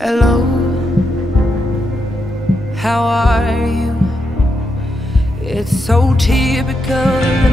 Hello, how are you? It's so typical